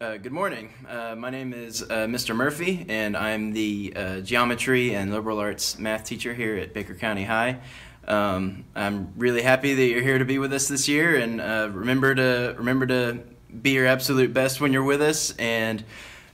Uh, good morning. Uh, my name is uh, Mr. Murphy, and I'm the uh, geometry and liberal arts math teacher here at Baker County High. Um, I'm really happy that you're here to be with us this year, and uh, remember to remember to be your absolute best when you're with us, and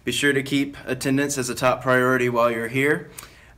be sure to keep attendance as a top priority while you're here.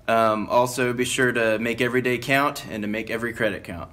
Um, also, be sure to make every day count and to make every credit count.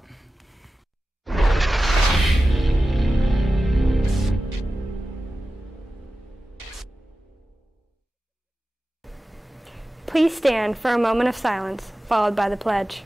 Please stand for a moment of silence, followed by the pledge.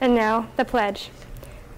And now, the pledge.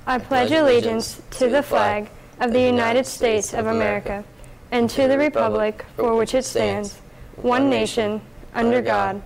I pledge allegiance to the flag of the United States of America and to the republic for which it stands, one nation, under God,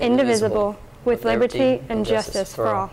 indivisible, with liberty and justice for all.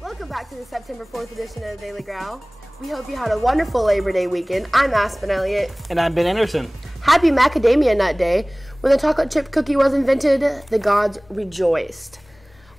Welcome back to the September 4th edition of the Daily Growl. We hope you had a wonderful Labor Day weekend. I'm Aspen Elliott. And I'm Ben Anderson. Happy Macadamia Nut Day. When the chocolate chip cookie was invented, the gods rejoiced.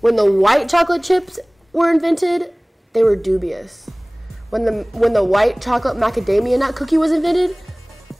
When the white chocolate chips were invented, they were dubious. When the when the white chocolate macadamia nut cookie was invented,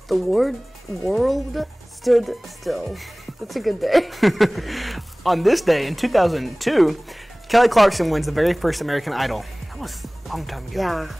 the word world stood still. It's a good day. On this day in 2002, Kelly Clarkson wins the very first American Idol. That was a long time ago. yeah.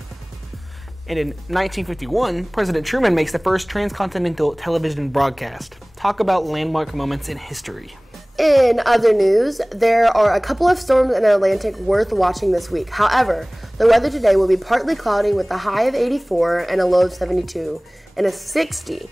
And in 1951, President Truman makes the first transcontinental television broadcast. Talk about landmark moments in history. In other news, there are a couple of storms in the Atlantic worth watching this week. However, the weather today will be partly cloudy with a high of 84 and a low of 72 and a 60%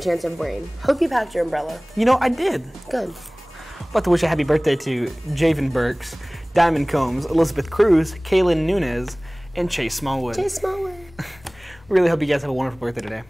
chance of rain. Hope you packed your umbrella. You know, I did. Good. I'd like to wish a happy birthday to Javen Burks, Diamond Combs, Elizabeth Cruz, Kaylin Nunez, and Chase Smallwood. Chase Smallwood. Really hope you guys have a wonderful birthday today.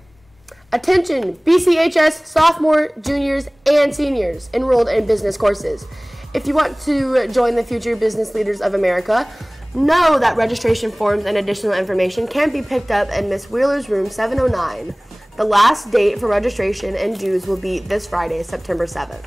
Attention, BCHS sophomore, juniors, and seniors enrolled in business courses. If you want to join the Future Business Leaders of America, know that registration forms and additional information can be picked up in Miss Wheeler's room 709. The last date for registration and dues will be this Friday, September 7th.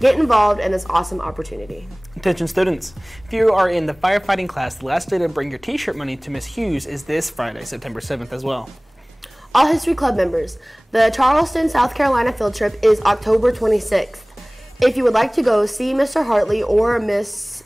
Get involved in this awesome opportunity. Attention students, if you are in the firefighting class, the last day to bring your t-shirt money to Miss Hughes is this Friday, September 7th as well. All History Club members, the Charleston, South Carolina field trip is October 26th. If you would like to go, see Mr. Hartley or Miss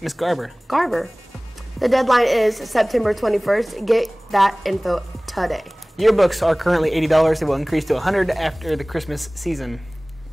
Miss Garber, Garber. The deadline is September 21st. Get that info today. Yearbooks are currently $80. They will increase to 100 after the Christmas season.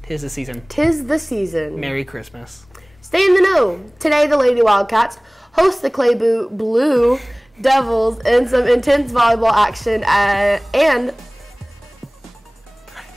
Tis the season. Tis the season. Merry Christmas. Stay in the know. Today, the Lady Wildcats host the Clay Blue- Blue Devils in some intense volleyball action uh, and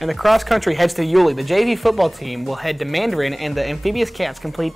And the cross country heads to Yulee. The JV football team will head to Mandarin, and the amphibious cats complete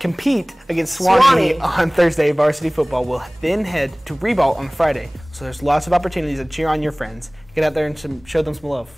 compete against Suwannee, Suwannee. on Thursday. Varsity football will then head to Revault on Friday. So there's lots of opportunities to cheer on your friends. Get out there and some, show them some love.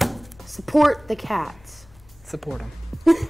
support the cats. Support them.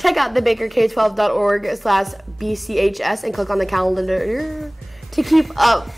Check out the bakerk12.org slash BCHS and click on the calendar to keep up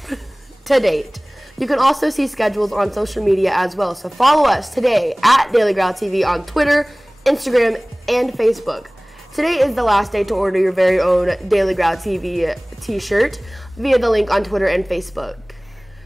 to date. You can also see schedules on social media as well. So follow us today at Daily Growl TV on Twitter, Instagram, and Facebook. Today is the last day to order your very own Daily Growl TV t-shirt via the link on Twitter and Facebook.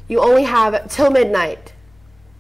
You only have till midnight,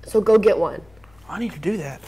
so go get one. I need to do that.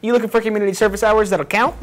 You looking for community service hours that'll count?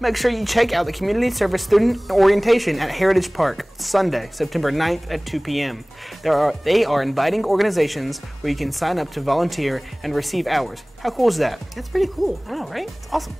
Make sure you check out the Community Service Student Orientation at Heritage Park Sunday, September 9th at 2 p.m. There are, they are inviting organizations where you can sign up to volunteer and receive hours. How cool is that? That's pretty cool. I know, right? It's awesome.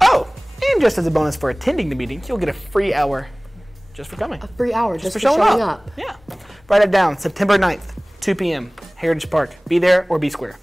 Oh, and just as a bonus for attending the meeting, you'll get a free hour just for coming. A free hour just, for for, showing showing up. up. Yeah. Write it down. September 9th, 2 p.m. Heritage Park. Be there or be square.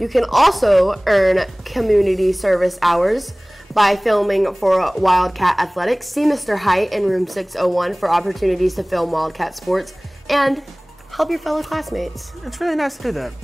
You can also earn community service hours by filming for Wildcat Athletics. See Mr. Hite in room 601 for opportunities to film Wildcat sports and help your fellow classmates. It's really nice to do that.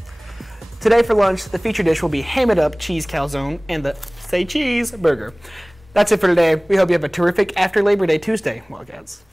Today for lunch, the feature dish will be Ham It Up Cheese Calzone and the Say Cheese Burger. That's it for today. We hope you have a terrific after Labor Day Tuesday, Wildcats.